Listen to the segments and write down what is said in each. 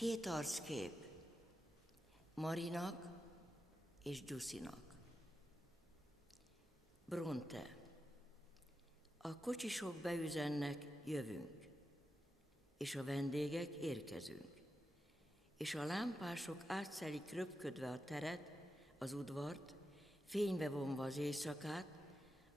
Két arckép. Marinak és Gyuszinak. Bronte. A kocsisok beüzennek, jövünk, és a vendégek érkezünk. És a lámpások átszelik röpködve a teret, az udvart, fénybe vonva az éjszakát,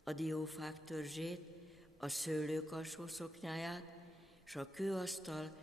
a diófák törzsét, a szőlők alsó szoknyáját, s a kőasztal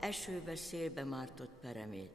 esőbe szélbe mártott peremét.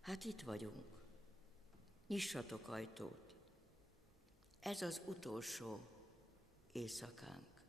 Hát itt vagyunk. Nyissatok ajtót. Ez az utolsó éjszakánk.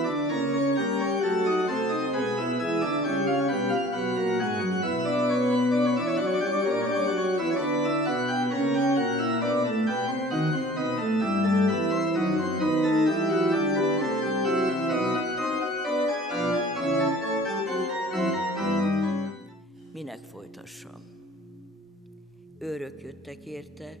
Jöttek érte,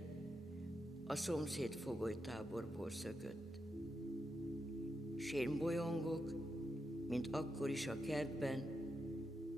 a szomszéd fogolytáborból szökött. Sén bolyongok, mint akkor is a kertben,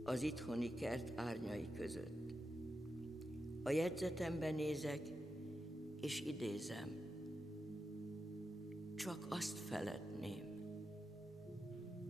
az itthoni kert árnyai között. A jegyzetemben nézek, és idézem. Csak azt feledném,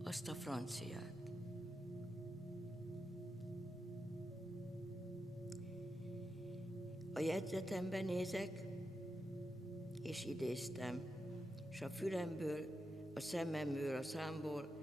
azt a franciát, A jegyzetembe nézek, és idéztem, és a fülemből, a szememből, a számból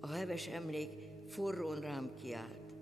a heves emlék forrón rám kiált.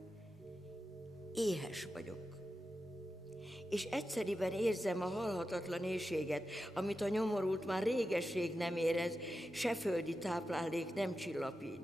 Éhes vagyok. És egyszeriben érzem a halhatatlan éjséget, amit a nyomorult már régesség nem érez, se földi táplálék nem csillapít.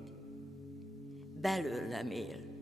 Belőlem él.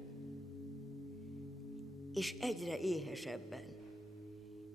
És egyre éhesebben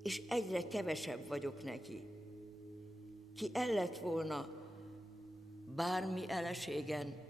és egyre kevesebb vagyok neki. Ki el lett volna bármi eleségen,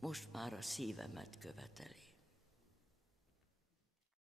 most már a szívemet követeli.